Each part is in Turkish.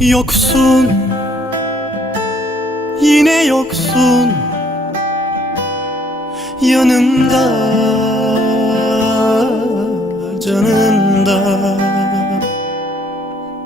Yoksun. Yine yoksun. Yanımda Canımda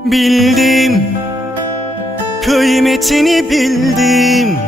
Bildim Kıymetini bildim.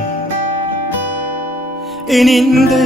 Eninde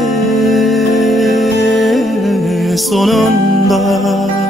Sonunda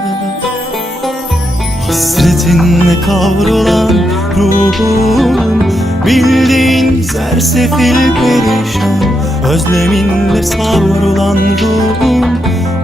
Hasretinle kavrulan ruhum Bildiğin sersefil perişan. Özleminle savrulan ruhum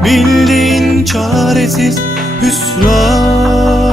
Bildiğin çaresiz hüsran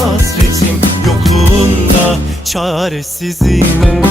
hasretim Yokluğunda çaresizim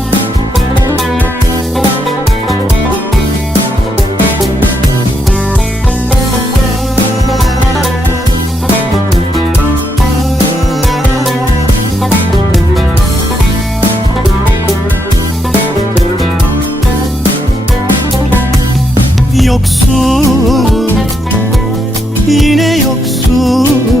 Yine yoksun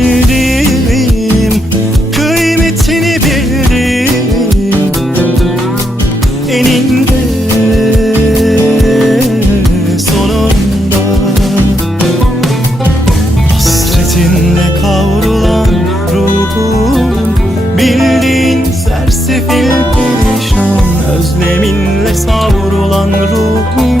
Özleminle savrulan ruhum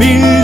Bildiğin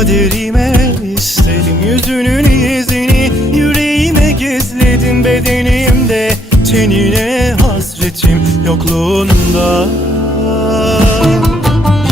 kaderime istedim. Yüzünün izini yüreğime gizledim. Bedenimde tenine hasretim Yokluğunda.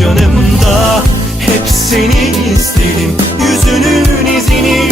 Yanımda hep seni istedim. Yüzünün izini